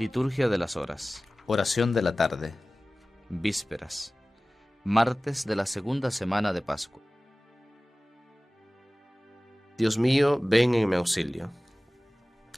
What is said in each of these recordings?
Liturgia de las Horas. Oración de la tarde. Vísperas. Martes de la segunda semana de Pascua. Dios mío, ven en mi auxilio.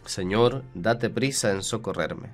Señor, date prisa en socorrerme.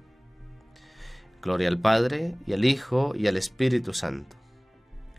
Gloria al Padre, y al Hijo, y al Espíritu Santo,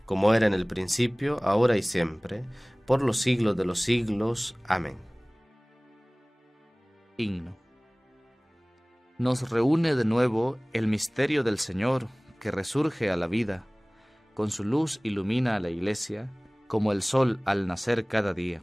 como era en el principio, ahora y siempre, por los siglos de los siglos. Amén. Himno nos reúne de nuevo el misterio del Señor que resurge a la vida, con su luz ilumina a la iglesia como el sol al nacer cada día.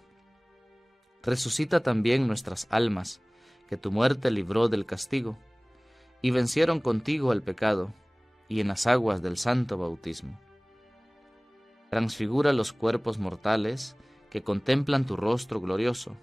Resucita también nuestras almas, que tu muerte libró del castigo, y vencieron contigo el pecado, y en las aguas del santo bautismo. Transfigura los cuerpos mortales que contemplan tu rostro glorioso,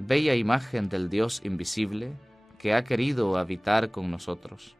bella imagen del Dios invisible, que ha querido habitar con nosotros.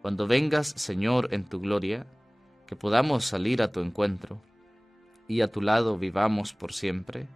Cuando vengas, Señor, en tu gloria, que podamos salir a tu encuentro, y a tu lado vivamos por siempre,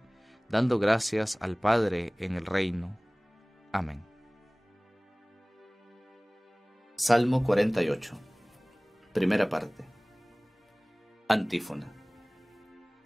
dando gracias al Padre en el reino. Amén. Salmo 48. Primera parte. Antífona.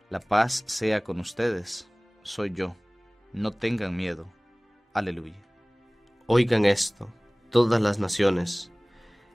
La paz sea con ustedes, soy yo, no tengan miedo. Aleluya. Oigan esto, todas las naciones,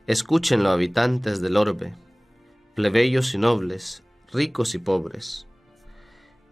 escúchenlo habitantes del orbe, plebeyos y nobles, ricos y pobres.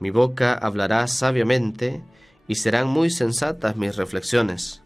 Mi boca hablará sabiamente y serán muy sensatas mis reflexiones.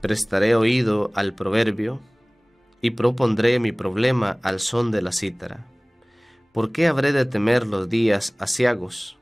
Prestaré oído al proverbio y propondré mi problema al son de la cítara. ¿Por qué habré de temer los días asiagos,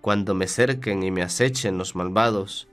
cuando me cerquen y me acechen los malvados?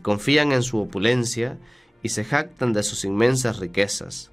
Confían en su opulencia y se jactan de sus inmensas riquezas,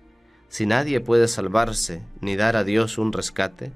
si nadie puede salvarse ni dar a Dios un rescate?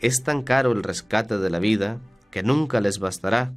Es tan caro el rescate de la vida que nunca les bastará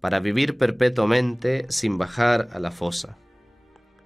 para vivir perpetuamente sin bajar a la fosa.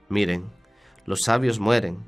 Miren, los sabios mueren,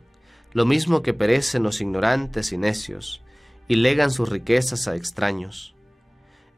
lo mismo que perecen los ignorantes y necios, y legan sus riquezas a extraños.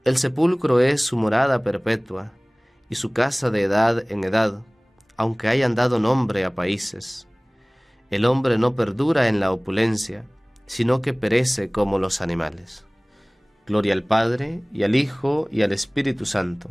El sepulcro es su morada perpetua, y su casa de edad en edad, aunque hayan dado nombre a países. El hombre no perdura en la opulencia, sino que perece como los animales. Gloria al Padre, y al Hijo, y al Espíritu Santo,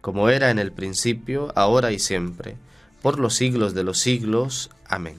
como era en el principio, ahora y siempre, por los siglos de los siglos. Amén.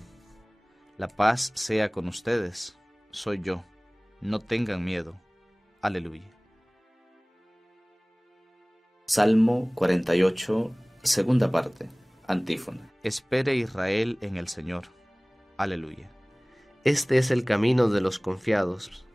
La paz sea con ustedes, soy yo, no tengan miedo. Aleluya. Salmo 48, segunda parte, antífona. Espere Israel en el Señor. Aleluya. Este es el camino de los confiados,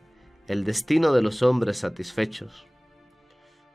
el destino de los hombres satisfechos.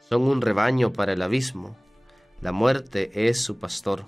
Son un rebaño para el abismo, la muerte es su pastor.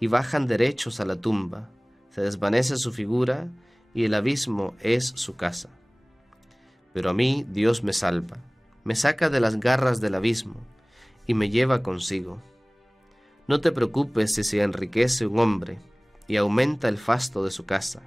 Y bajan derechos a la tumba, se desvanece su figura y el abismo es su casa. Pero a mí Dios me salva, me saca de las garras del abismo y me lleva consigo. No te preocupes si se enriquece un hombre y aumenta el fasto de su casa.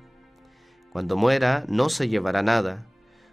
Cuando muera no se llevará nada,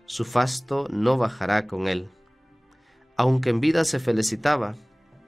su fasto no bajará con él. Aunque en vida se felicitaba,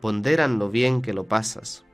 ponderan lo bien que lo pasas.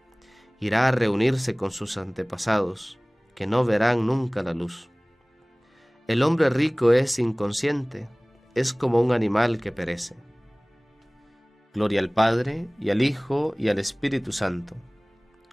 Irá a reunirse con sus antepasados, que no verán nunca la luz. El hombre rico es inconsciente, es como un animal que perece. Gloria al Padre, y al Hijo, y al Espíritu Santo,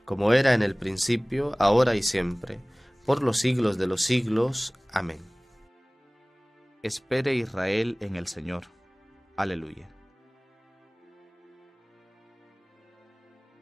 como era en el principio, ahora y siempre, por los siglos de los siglos. Amén. Espere Israel en el Señor. Aleluya.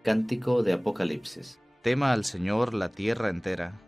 Cántico de Apocalipsis. Tema al Señor la tierra entera,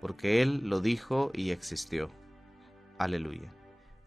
porque Él lo dijo y existió. Aleluya.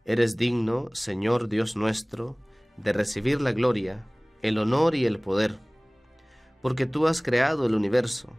Eres digno, Señor Dios nuestro, de recibir la gloria, el honor y el poder, porque tú has creado el universo,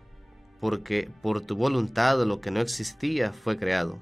porque por tu voluntad lo que no existía fue creado.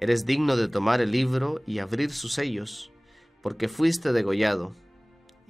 Eres digno de tomar el libro y abrir sus sellos, porque fuiste degollado,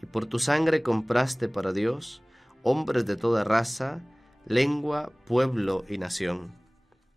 y por tu sangre compraste para Dios hombres de toda raza, lengua, pueblo y nación,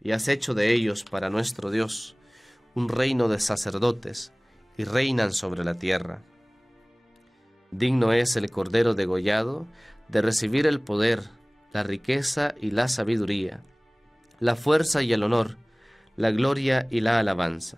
y has hecho de ellos para nuestro Dios un reino de sacerdotes, y reinan sobre la tierra. Digno es el Cordero degollado de recibir el poder, la riqueza y la sabiduría, la fuerza y el honor, la gloria y la alabanza.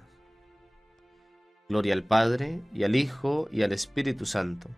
Gloria al Padre, y al Hijo, y al Espíritu Santo,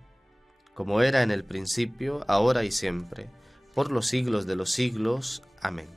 como era en el principio, ahora y siempre, por los siglos de los siglos. Amén.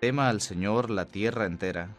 Tema al Señor la tierra entera,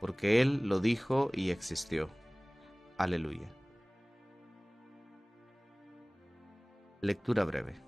porque Él lo dijo y existió. Aleluya. Lectura breve.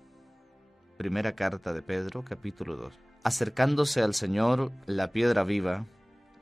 Primera carta de Pedro, capítulo 2 acercándose al Señor la piedra viva,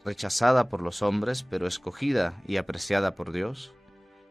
rechazada por los hombres, pero escogida y apreciada por Dios,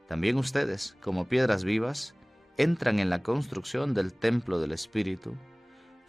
también ustedes, como piedras vivas, entran en la construcción del templo del Espíritu,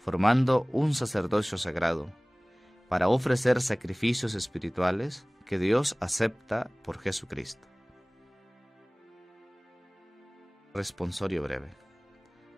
formando un sacerdocio sagrado, para ofrecer sacrificios espirituales que Dios acepta por Jesucristo. Responsorio breve.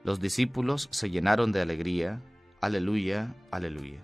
Los discípulos se llenaron de alegría Aleluya, aleluya.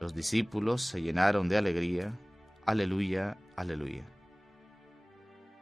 Los discípulos se llenaron de alegría. Aleluya, aleluya.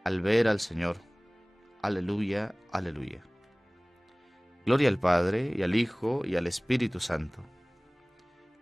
Al ver al Señor. Aleluya, aleluya. Gloria al Padre, y al Hijo, y al Espíritu Santo.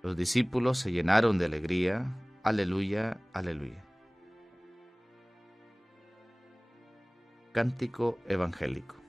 Los discípulos se llenaron de alegría. Aleluya, aleluya. Cántico Evangélico.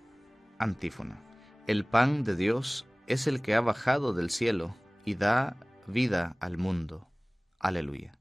Antífona. El pan de Dios es el que ha bajado del cielo y da vida al mundo. Aleluya.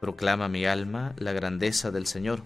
Proclama mi alma la grandeza del Señor.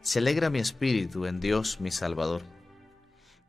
Se alegra mi espíritu en Dios mi Salvador,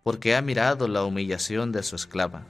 porque ha mirado la humillación de su esclava.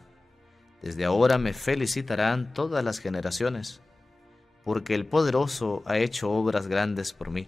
Desde ahora me felicitarán todas las generaciones, porque el poderoso ha hecho obras grandes por mí.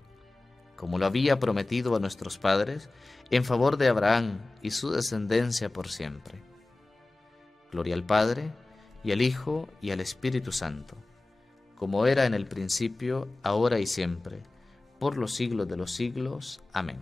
como lo había prometido a nuestros padres, en favor de Abraham y su descendencia por siempre. Gloria al Padre, y al Hijo, y al Espíritu Santo, como era en el principio, ahora y siempre, por los siglos de los siglos. Amén.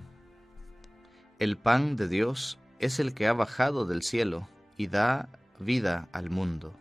El pan de Dios es el que ha bajado del cielo y da vida al mundo.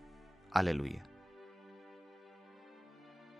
Aleluya.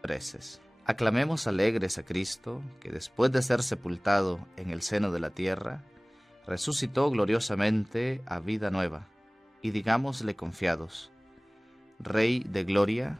Preces. Aclamemos alegres a Cristo, que después de ser sepultado en el seno de la tierra, resucitó gloriosamente a vida nueva, y digámosle confiados, Rey de gloria,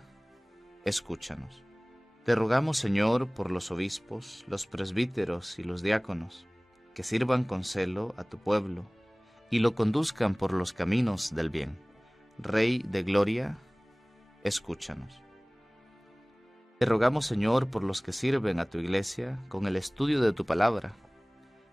escúchanos. Te rogamos, Señor, por los obispos, los presbíteros y los diáconos, que sirvan con celo a tu pueblo, y lo conduzcan por los caminos del bien. Rey de gloria, escúchanos. Te rogamos, Señor, por los que sirven a tu iglesia con el estudio de tu palabra,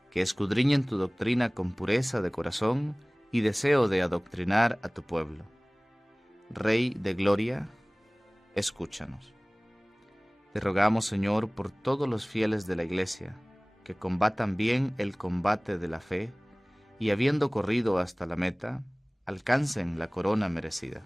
que escudriñen tu doctrina con pureza de corazón y deseo de adoctrinar a tu pueblo. Rey de gloria, escúchanos. Te rogamos, Señor, por todos los fieles de la iglesia, que combatan bien el combate de la fe y habiendo corrido hasta la meta, alcancen la corona merecida.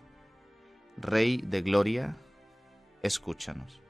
Rey de gloria, escúchanos.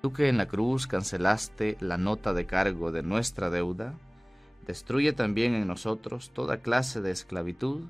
Tú que en la cruz cancelaste la nota de cargo de nuestra deuda, destruye también en nosotros toda clase de esclavitud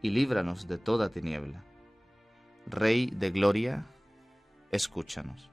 y líbranos de toda tiniebla. Rey de gloria, escúchanos.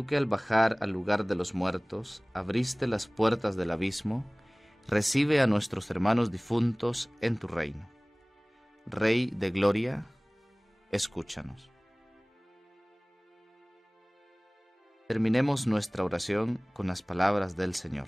Tú que al bajar al lugar de los muertos abriste las puertas del abismo, recibe a nuestros hermanos difuntos en tu reino. Rey de gloria, escúchanos. Terminemos nuestra oración con las palabras del Señor.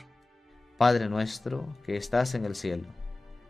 Padre nuestro que estás en el cielo,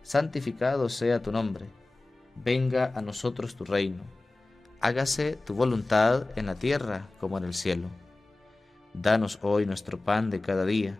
santificado sea tu nombre, venga a nosotros tu reino hágase tu voluntad en la tierra como en el cielo. Danos hoy nuestro pan de cada día.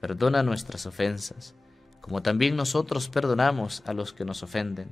Perdona nuestras ofensas, como también nosotros perdonamos a los que nos ofenden.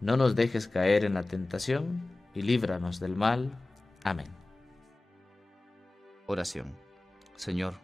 No nos dejes caer en la tentación y líbranos del mal. Amén. Oración. Señor,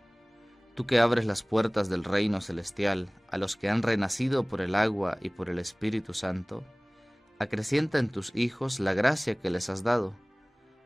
tú que abres las puertas del reino celestial a los que han renacido por el agua y por el Espíritu Santo, acrecienta en tus hijos la gracia que les has dado,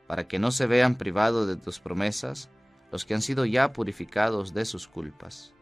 para que no se vean privados de tus promesas los que han sido ya purificados de sus culpas.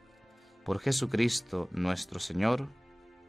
Por Jesucristo nuestro Señor.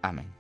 Amén.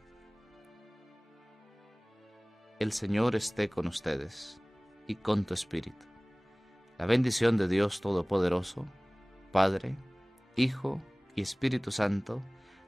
El Señor esté con ustedes y con tu espíritu. La bendición de Dios Todopoderoso, Padre, Hijo y Espíritu Santo,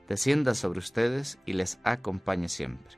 descienda sobre ustedes y les acompañe siempre.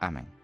Amén.